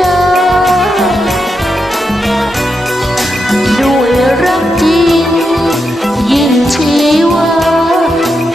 ดด้วยรักจริง ยิ่งชีวา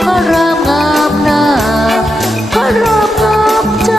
พระรามงามหน้าพระรามงามใจ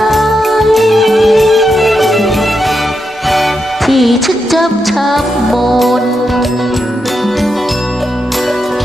ที่ฉันจำช้ำหมด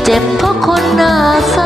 เจ็บเพราะคนหน้าใสรู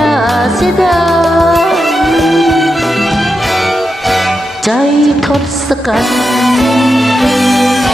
น่าเสียดายใจทศกัณฐ์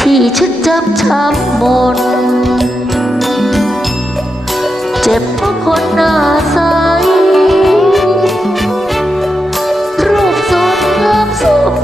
ที่ฉันจำช้ำหมด เจ็บเพราะคนหน้าใส รูปสดงามสม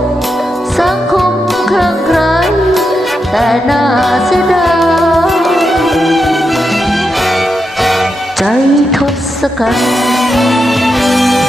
สังคมครั้งใคร แต่น่าเสียดายใจทศกัณฐ์